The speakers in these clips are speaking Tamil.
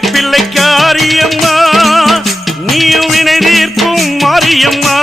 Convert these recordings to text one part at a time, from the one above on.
பிள்ளைக்காரியம்மா நீயும் வினை நீர்க்கும் மாரியம்மா.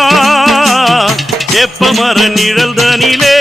எப்பமர நிழல் தனிலே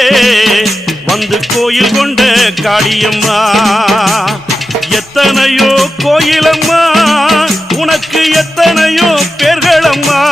வந்து கோயில் கொண்ட காளியம்மா. எத்தனையோ கோயிலம்மா உனக்கு எத்தனையோ பேர்களம்மா.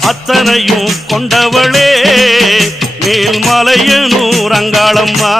அத்தனையும் கொண்டவளே மேல்மலையனூர் அங்காளம்மா.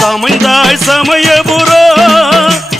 சமைந்தாய் சமயபுரோ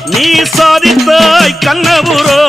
நீ சாதித்தாய் கண்ணபுரோ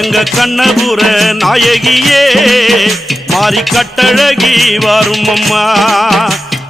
எங்க கண்ணபுர நாயகியே மாறி கட்டழகி வரும் அம்மா.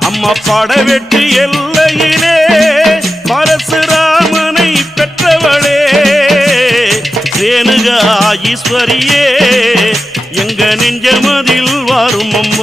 அம்மா படவெட்டு எல்லையிலே பரசுராமனை பெற்றவளே. ரேணுகா ஈஸ்வரியே எங்க நெஞ்சமதில் வரும் அம்மா.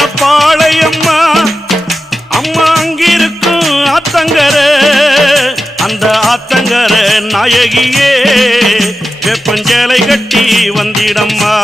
பாளையம்மா. அம்மா அங்கிருக்கும் ஆத்தங்கர. அந்த ஆத்தங்கர நாயகியே வெப்பஞ்சேலை கட்டி வந்திடம்மா.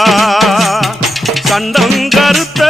கண்டம் கருத்த